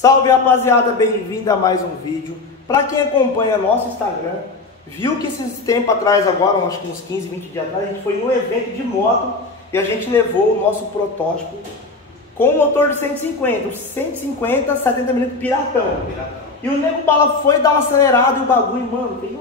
Salve rapaziada, bem-vindo a mais um vídeo. Para quem acompanha nosso Instagram, viu que esses tempos atrás, agora, acho que uns 15, 20 dias atrás, a gente foi em um evento de moto e a gente levou o nosso protótipo com o motor de 150, o 150, 70 mm piratão. E o nego bala foi dar uma acelerada e o bagulho, mano, fez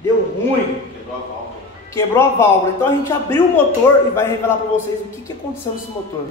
deu ruim. Quebrou a válvula. Quebrou a válvula. Então a gente abriu o motor e vai revelar para vocês o que, que aconteceu nesse motor.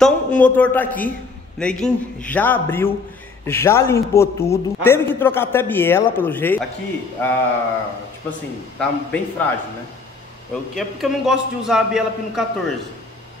Então o motor tá aqui, neguinho já abriu, já limpou tudo, Ah. teve que trocar até biela pelo jeito. Aqui, a, tipo assim, tá bem frágil, né? Eu, é porque eu não gosto de usar a biela pino 14.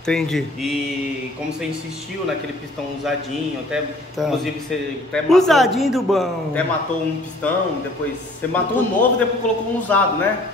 Entendi. E como você insistiu naquele pistão usadinho, até Tá. inclusive você até matou, Usadinho do bom. até matou um pistão, depois você matou um novo, depois colocou um usado, né?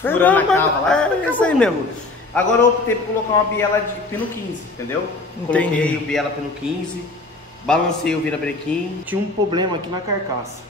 Furando a cava lá. É isso aí mesmo. Agora eu optei por colocar uma biela de pino 15, entendeu? Entendi. Coloquei o biela pino 15, balancei o virabrequim. Tinha um problema aqui na carcaça.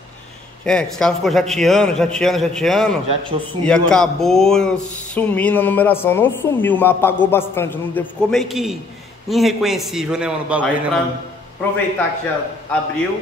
É, os caras ficou jateando, jateando, jateando. Já tinha sumiu E a- acabou sumindo a numeração. Não sumiu, mas apagou bastante. Não deu, ficou meio que irreconhecível, né, mano? O bagulho, Aí né, pra mano? aproveitar que já abriu,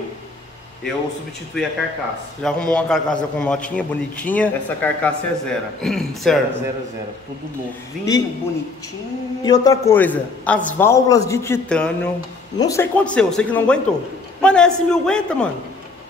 eu substituí a carcaça. Já arrumou uma carcaça com notinha, bonitinha. Essa carcaça é zero. Certo. Zero, zero, zero. Tudo novinho, E- bonitinho. E outra coisa, as válvulas de titânio, não sei o que aconteceu, eu sei que não aguentou. Mas a S1000 aguenta, mano.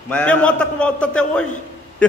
Mas, Minha moto tá com volta até hoje.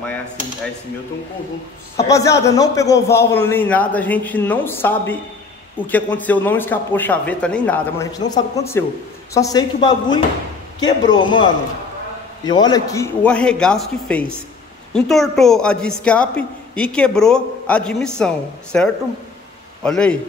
mas a esse meu tem um conjunto. certo. Rapaziada, não pegou válvula nem nada, a gente não sabe o que aconteceu, não escapou chaveta nem nada, mas a gente não sabe o que aconteceu. Só sei que o bagulho quebrou, mano. E olha aqui o arregaço que fez. Entortou a de escape e quebrou a de missão, certo? Olha aí.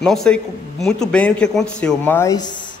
Não sei muito bem o que aconteceu, mas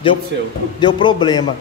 deu, Aconteceu. deu problema.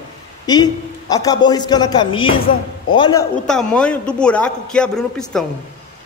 E acabou riscando a camisa. Olha o tamanho do buraco que abriu no pistão.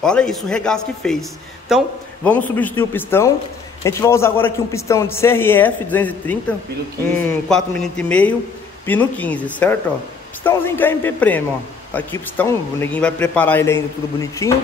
Olha isso, o regaço que fez. Então, vamos substituir o pistão. A gente vai usar agora aqui um pistão de CRF 230, Pino 15. um 4 mm e meio, pino 15, certo? Ó, pistãozinho KMP Premium, ó. Tá aqui o pistão, o neguinho vai preparar ele ainda tudo bonitinho.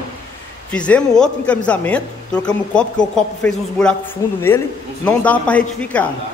Fizemos outro encamisamento, trocamos o copo, porque o copo fez uns buracos fundos nele, Uns não dava para retificar. Dá.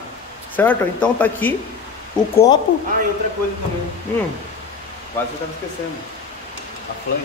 Certo? Então tá aqui o copo. Ah, e outra coisa também. Hum, Quase eu tava esquecendo. A flange.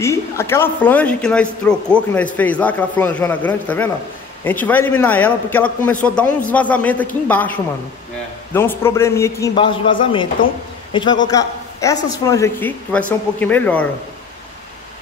e aquela flange que nós trocou, que nós fez lá, aquela flanjona grande, tá vendo? A gente vai eliminar ela porque ela começou a dar uns vazamentos aqui embaixo, mano. É. Deu uns probleminha aqui embaixo de vazamento. Então a gente vai colocar essas flanges aqui, que vai ser um pouquinho melhor.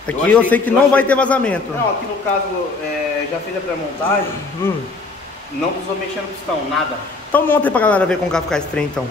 Aqui Eu eu, achei- sei que eu não achei- vai ter vazamento. Não, aqui no caso, é, já fiz a pré-montagem, Hum. não precisou mexer no pistão, nada. Então monta aí pra galera ver como vai ficar esse trem então.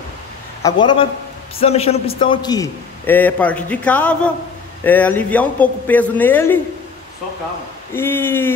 Agora vai precisar mexer no pistão aqui. É parte de cava, é, aliviar um pouco o peso nele Só calma. e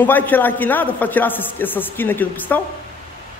não vai tirar aqui nada para tirar essas, essas quinas aqui do pistão?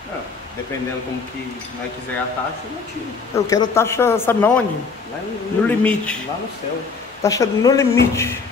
Não, dependendo como que nós quiser a taxa, eu não tiro. Eu quero taxa, sabe na onde? Lá No limite. Lá no céu. Taxa no limite.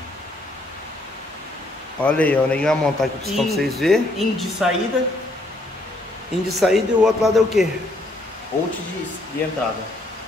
Olha aí, ó, ninguém vai montar aqui o pistão pra vocês verem. In de saída, In de saída e o outro lado é o quê? out de, de entrada.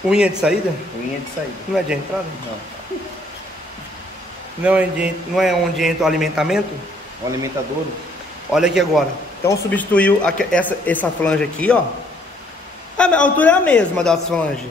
Unha de saída? Unha de saída. Não é de entrada? Não. Não é, de, não é onde entra o alimentamento? O alimentador, Olha aqui agora. Então substituiu essa, essa flange aqui, ó. A altura é a mesma das flanges.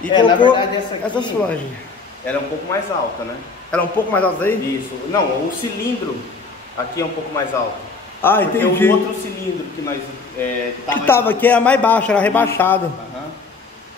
E É, na verdade, essa aqui- essas flanges. ela é um pouco mais alta, né? Ela é um pouco mais alta aí? Isso. Não, o cilindro aqui é um pouco mais alto. Ah, Porque entendi. o outro cilindro que nós... É, Que mais tava aqui era mais baixo, era rebaixado. Aham.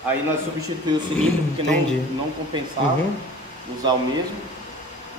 Aí nós substituímos o cilindro, porque não, não compensava Uhum. usar o mesmo.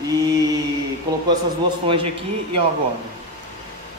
E colocou essas duas flanges aqui e ó agora.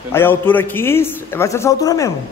Entendeu? Aí a altura aqui vai ser essa altura mesmo.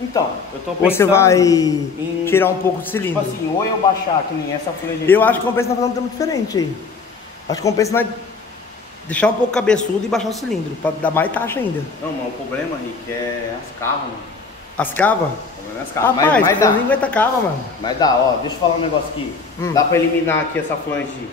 Então, eu tô Ou pensando... você vai em- tirar um pouco do Tipo cilindro. assim, ou eu baixar que nem essa flange Eu acho que compensa nós fazer um tempo diferente aí. Acho que compensa nós deixar um pouco cabeçudo e baixar o cilindro, pra dar mais taxa ainda. Não, mas o problema, Rick, é as cavas, mano. As cavas? O problema é as cavas. Rapaz, mas, mas mas dá. aguenta cava, mano. Mas dá, ó, deixa eu falar um negócio aqui. Hum. Dá pra eliminar aqui essa flange.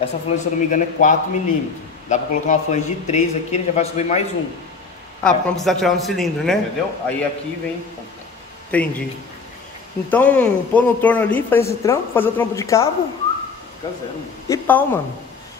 Essa flange, se eu não me engano, é 4mm. Dá pra colocar uma flange de 3 aqui, ele já vai subir mais um. Ah, pra não precisar tirar no cilindro, né? Entendeu? Aí aqui vem. Entendi. Então, pôr no torno ali, fazer esse trampo, fazer o trampo de cava Fica zero, mano. e pau, mano.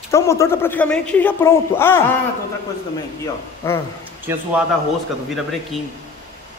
Então o motor tá praticamente já pronto. Ah! Ah, tem outra coisa também aqui, ó. ah. Tinha zoado a rosca do virabrequim.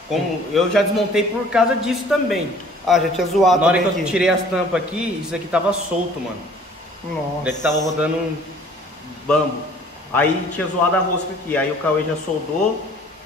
Como eu já desmontei por causa disso também. Ah, já tinha zoado Na hora que eu aqui. tirei as tampas aqui, isso aqui tava solto, mano. Nossa. Daqui tava rodando um bambo. Aí tinha zoado a rosca aqui. Aí o Cauê já soldou,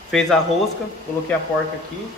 fez a rosca, coloquei a porca aqui.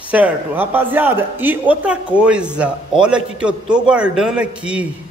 Certo, rapaziada. E outra coisa, olha aqui que eu tô guardando aqui.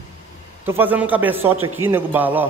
Tô fazendo um cabeçote aqui, nego bala, ó.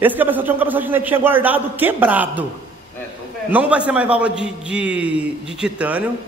Esse cabeçote é um cabeçote que a gente tinha guardado quebrado. É, tô vendo. Não vai ser mais válvula de, de, de titânio,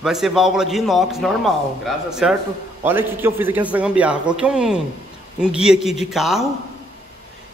vai ser válvula de inox normal. graças a Deus. Certo? Olha aqui que eu fiz aqui nessa gambiarra. Coloquei um, um guia aqui de carro.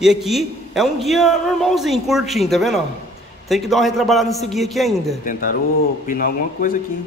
E aqui é um guia normalzinho, curtinho, tá vendo? Tem que dar uma retrabalhada nesse guia aqui ainda. Tentaram pinar alguma coisa aqui.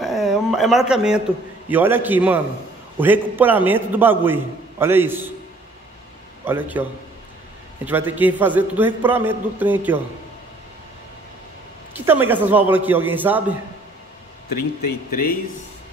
É, é marcamento. E olha aqui, mano. O recuperamento do bagulho. Olha isso. Olha aqui, ó. A gente vai ter que fazer tudo o recuperamento do trem aqui, ó. Que tamanho que é essas válvulas aqui, alguém sabe? 33,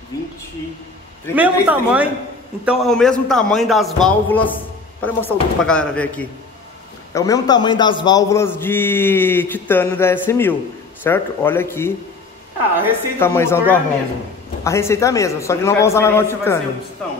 20. 33, mesmo 30. tamanho. Então é o mesmo tamanho das válvulas. Para mostrar o tudo pra galera ver aqui. É o mesmo tamanho das válvulas de titânio da S1000, certo? Olha aqui, Ah, a receita tamanhozão do motor é a receita é a mesma, só que não vai usar mais de diferença vai ser titânio. o pistão.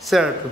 Certo.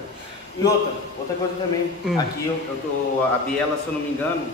E outra, outra coisa também. Hum. Aqui eu, eu tô. A biela, se eu não me engano.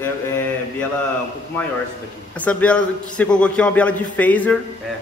é, é biela um pouco maior essa daqui. Essa biela que você colocou aqui é uma biela de phaser É,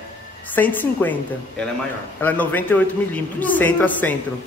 150. ela é maior. Ela é 98 milímetros de centro a centro.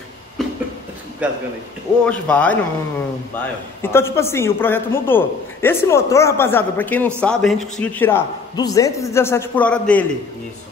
Gasgando aí. Hoje vai, não, não- Vai, ó. Então, tipo assim, o projeto mudou. Esse motor, rapaziada, pra quem não sabe, a gente conseguiu tirar 217 por hora dele. Isso.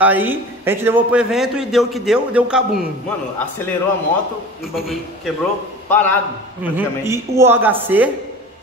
Aí, a gente levou pro evento e deu o que deu, deu cabum. Mano, acelerou a moto e o bagulho quebrou parado, praticamente. E o OHC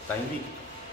Tá invicto.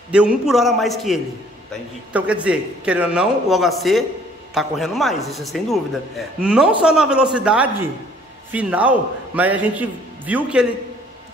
deu um por hora a mais que ele. Tá invicto. Então, quer dizer, querendo ou não, o OHC tá correndo mais, isso é sem dúvida. É. Não só na velocidade final, mas a gente viu que ele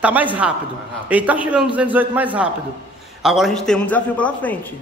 tá mais rápido. Mais rápido. Ele tá chegando nos 218 mais rápido. Agora a gente tem um desafio pela frente.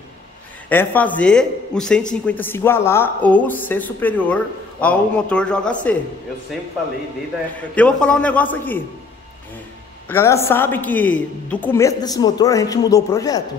É fazer o 150 se igualar ou ser superior ao motor de OHC. Eu sempre falei, desde a época que Eu vou falar um negócio aqui. A galera sabe que do começo desse motor a gente mudou o projeto.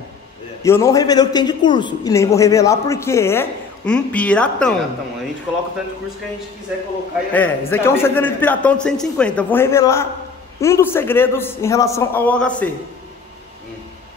E eu não revelei o que tem de curso. E nem vou revelar porque é um piratão. Piratão. A gente coloca o tanto de curso que a gente quiser colocar. e É, isso aqui é um segredo de piratão de 150. Eu vou revelar um dos segredos em relação ao OHC.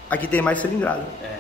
Aqui tem mais cilindrada. É.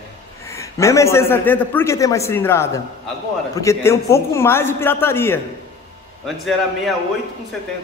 Mesmo em Agora, 170, por que tem mais cilindrada? Agora. Porque tem um pouco mais de pirataria. Antes era 68 com 70.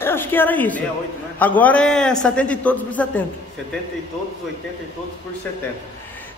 Eu acho que era isso. 68, né? Agora é 70 e todos por 70. 70 e todos, 80 e todos por 70.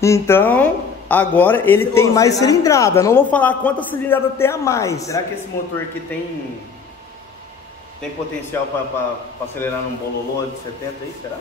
Então, agora ele Ô, tem mais será- cilindrada. Não vou falar quantas cilindrada tem a mais. Será que esse motor aqui tem tem potencial para acelerar num bololô de 70 aí? Será?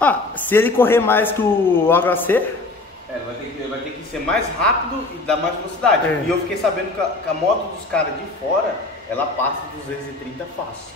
Ah, se ele correr mais que o OHC, É, vai ter que, vai ter que ser mais rápido e dar mais velocidade. É. E eu fiquei sabendo que a, que a moto dos caras de fora, ela passa 230 fácil.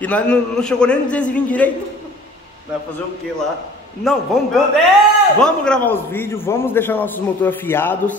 e nós não, não chegou nem no 220 direito. Vai fazer o que lá? Não, vamos, Meu vamos, Deus! vamos gravar os vídeos, vamos deixar nossos motores afiados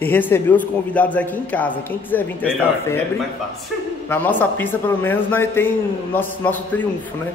e receber os convidados aqui em casa. Quem quiser vir testar a febre, é na nossa pista pelo menos nós tem o nosso, nosso triunfo, né?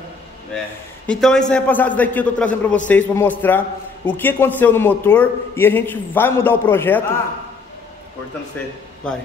É. Então é isso aí, rapaziada. Isso daqui eu tô trazendo pra vocês pra mostrar o que aconteceu no motor e a gente vai mudar o projeto. Ah, cortando você. Vai.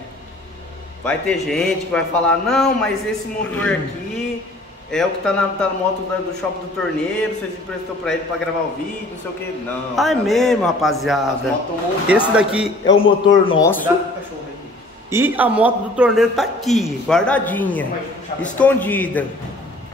Vai ter gente que vai falar, não, mas esse motor aqui é o que tá na, tá na moto da- do shopping do torneiro, vocês emprestou pra ele pra gravar o vídeo, não sei o que. Não. Ah, é mesmo, rapaziada. Motos montadas. Esse daqui é o motor nosso Cuidado com o cachorro aqui. e a moto do torneiro tá aqui, guardadinha, escondida.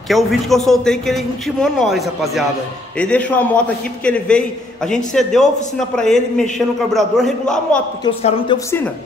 Que é o vídeo que eu soltei que ele intimou nós, rapaziada. Ele deixou a moto aqui porque ele veio, a gente cedeu a oficina pra ele, mexer no carburador, regular a moto, porque os caras não têm oficina.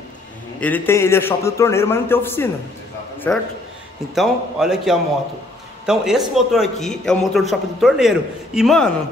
Ele tem, ele é shopping do torneiro, mas não tem oficina. Certo? Então, olha aqui a moto. Então, esse motor aqui é o motor do shopping do torneiro. E, mano,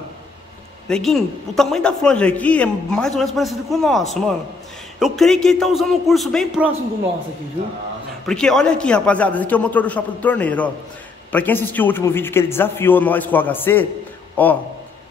Neguinho, o tamanho da flange aqui é mais ou menos parecido com o nosso, mano. Eu creio que ele tá usando um curso bem próximo do nosso aqui, viu? Porque olha aqui, rapaziada, esse aqui é o motor do shopping do torneiro, ó. Pra quem assistiu o último vídeo que ele desafiou nós com o HC, ó,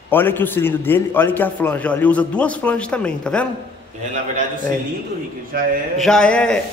olha aqui o cilindro dele, olha aqui a flange, ó. Ele usa duas flanges também, tá vendo? É, na verdade, o cilindro, Rick, já é. Já é.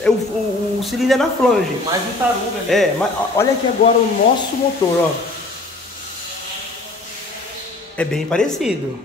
é o, o, o cilindro é na flange. Mais um taruga ali. É, mas olha aqui agora o nosso motor, ó. É bem parecido.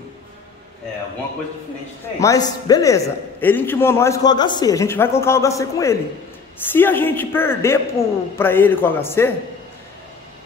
É, alguma coisa diferente tem. Mas, beleza, ele intimou nós com o HC. A gente vai colocar o HC com ele. Se a gente perder pro, pra ele com o HC,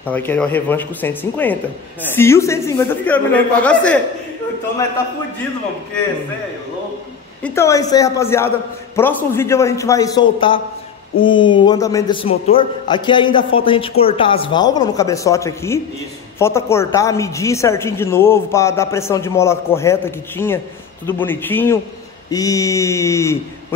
ela vai querer o revanche com o 150. É. Se o 150 ficar melhor com o HC. Então nós tá fudido, mano, porque, Hum. sério, louco. Então é isso aí, rapaziada. Próximo vídeo a gente vai soltar o andamento desse motor. Aqui ainda falta a gente cortar as válvulas no cabeçote aqui. Isso. Falta cortar, medir certinho de novo para dar a pressão de mola correta que tinha, tudo bonitinho. E o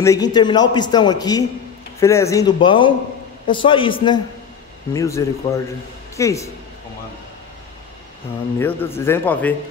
neguinho terminar o pistão aqui, filezinho do bom. É só isso, né? Misericórdia. O que é isso? Comando. Ah, meu Deus, vem pra ver.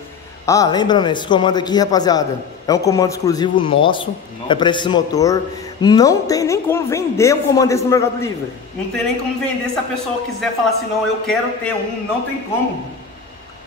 Ah, lembrando, esse comando aqui, rapaziada, é um comando exclusivo nosso, Não é para esse motor. Não tem nem como vender um comando desse no Mercado Livre. Não tem nem como vender se a pessoa quiser falar assim, não, eu quero ter um, não tem como.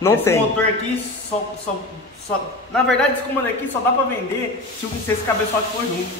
Não esse tem. motor aqui só, só, só. Na verdade, esse comando aqui só dá pra vender se, se esse cabeçote for junto.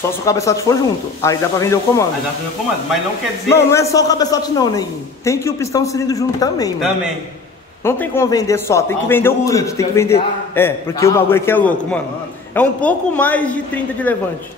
Só se o cabeçote for junto. Aí dá pra vender o comando. Aí dá pra vender o comando. Mas não quer dizer. Não, não é só o cabeçote não, neguinho. Tem que o pistão cilindro junto também, mano. Também. Não tem como vender só, tem que vender o kit, tem que vender. É, porque o bagulho aqui é louco, mano. É um pouco mais de 30 de levante.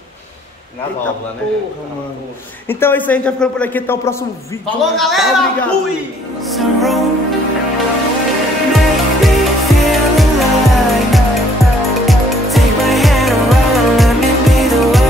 Na Eita válvula, né? Porra, tá mano. Então é isso aí, a gente vai ficando por aqui. Até o próximo vídeo. Falou, galera! Tá, Fui!